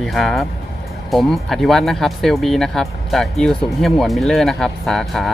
ดีครับ ผมอธิวัฒน์นะครับเซลบีนะครับจากอิวสุเฮียมหวนมิลเลอร์นะครับสาขา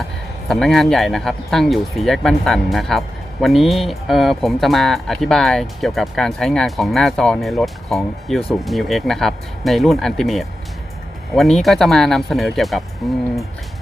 สำนักงงานใหญ่นะครับ ตั้งอยู่สีแยกบ้านตันนะครับ วันนี้เออผมจะมาอธิบายเกี่ยวกับการใช้งานของหน้าจอในรถของ i s u m i x นะครับในรุ่น Ultimate วันนี้ก็จะมานำเสนอเกี่ยวกับ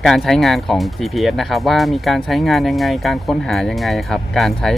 การใช้งานของ GPS นะครับ ว่ามีการใช้งานยังไงการค้นหายังไงครับ การใช้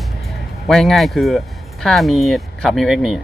ว่าง่ายคือถ้ามีขับ m i x นี่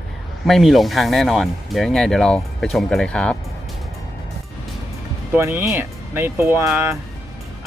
ไม่มีหลงทางแน่นอน เดี๋ยวยังไงเดี๋ยวเราไปชมกันเลยครับ ตัวนี้ในตัว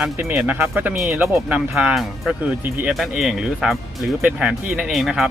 Ultimate นะครับก็จะมีระบบนำทางก็คือ GPS นั่นเองหรือสามหรือเป็นแผนที่นั่นเองนะครับ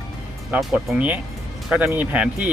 เรากดตรงนี้ก็จะมีแผนที่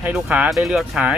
ให้ลูกค้าได้เลือกใช้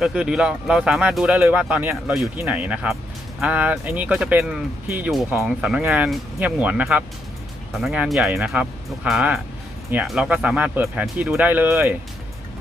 ก็คือเราเราสามารถดูได้เลยว่าตอนนี้เราอยู่ที่ไหนนะครับอ่าอันนี้ก็จะเป็นที่อยู่ของสำนักงานเงียบหงวนนะครับสำนักงานใหญ่นะครับ ลูกค้าเนี่ยเราก็สามารถเปิดแผนที่ดูได้เลย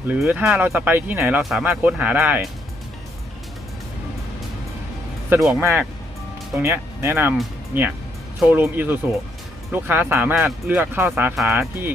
หรือถ้าเราจะไปที่ไหนเราสามารถค้นหาได้ สะดวกมาก ตรงเนี้ยแนะนำเนี่ยโชว์รูมอีซูซูลูกค้าสามารถเลือกเข้าสาขาที่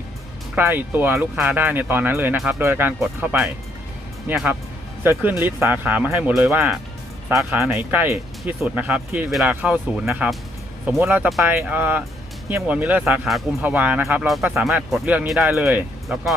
ใกล้ตัวลูกค้าได้ในตอนนั้นเลยนะครับ โดยการกดเข้าไปเนี่ยครับจะขึ้นลิสต์สาขามาให้หมดเลยว่า สาขาไหนใกล้ที่สุดนะครับ ที่เวลาเข้าศูนย์นะครับ สมมุติเราจะไปเอ่อเฮียมวนมิเลอร์สาขากุมภาวานะครับ เราก็สามารถกดเลือกนี้ได้เลย แล้วก็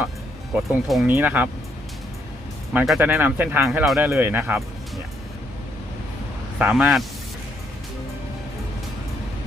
กดตรงธงนี้นะครับ มันก็จะแนะนำเส้นทางให้เราได้เลยนะครับเนี่ยสามารถ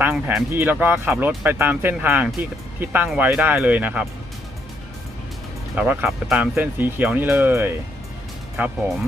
ตั้งแผนที่แล้วก็ขับรถไปตามเส้นทางที่ที่ตั้งไว้ได้เลยนะครับ เราก็ขับไปตามเส้นสีเขียวนี่เลยครับผม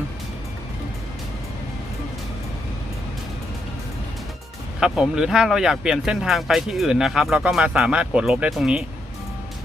ครับผมหรือถ้าเราอยากเปลี่ยนเส้นทางไปที่อื่นนะครับ เราก็มาสามารถกดลบได้ตรงนี้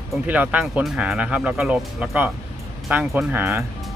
ตรงที่เราตั้งค้นหานะครับเราก็ลบแล้วก็ตั้งค้นหา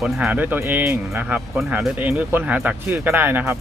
ค้นหาด้วยตัวเองนะครับ ค้นหาด้วยตัวเองหรือค้นหาจากชื่อก็ได้นะครับ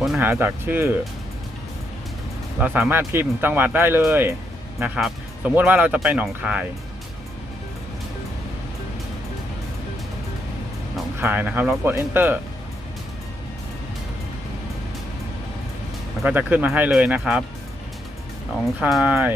ค้นหาจากชื่อ เราสามารถพิมพ์จังหวัดได้เลยนะครับ สมมุติว่าเราจะไปหนองคาย หนองคายนะครับ เรากด enter มันก็จะขึ้นมาให้เลยนะครับ หนองคาย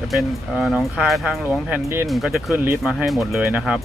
จะเป็นเอ่อหนองคายทางหลวงแผ่นดินก็จะขึ้นลิสต์มาให้หมดเลยนะครับ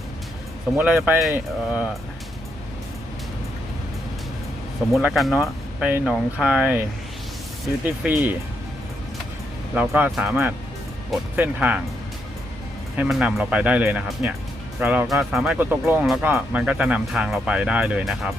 สมมุติเราจะไปสมมุติแล้วกันเนาะไปหนองคายดิวตี้ฟรีเราก็สามารถกดเส้นทาง ให้มันนำเราไปได้เลยนะครับ เนี่ยแล้วเราก็สามารถกดตกลง แล้วก็มันก็จะนำทางเราไปได้เลยนะครับ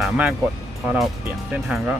สามารถกดพอเราเปลี่ยนเส้นทางก็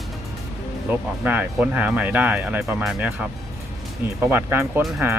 ลบออกได้ ค้นหาใหม่ได้อะไรประมาณนี้ครับนี่ประวัติการค้นหา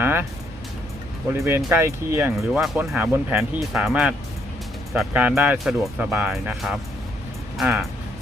บริเวณใกล้เคียง หรือว่าค้นหาบนแผนที่สามารถจัดการได้สะดวกสบายนะครับอ่า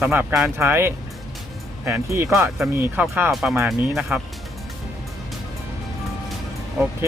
สำหรับการใช้แผนที่ก็จะมีคร่าวๆประมาณนี้นะครับ โอเค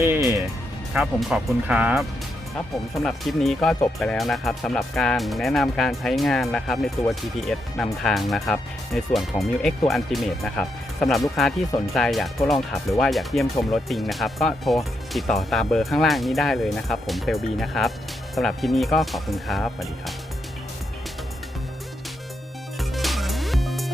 ครับผมขอบคุณครับ ครับผมสำหรับคลิปนี้ก็จบไปแล้วนะครับสำหรับการแนะนำการใช้งานนะครับในตัว GPS นำทางนะครับในส่วนของ m i x ตัว Ultimate นะครับสำหรับลูกค้าที่สนใจอยากทดลองขับหรือว่าอยากเยี่ยมชมรถจริงนะครับก็โทรติดต่อตามเบอร์ข้างล่างนี้ได้เลยนะครับ ผมเซลบีนะครับสำหรับคลิปนี้ก็ขอบคุณครับสวัสดีครับ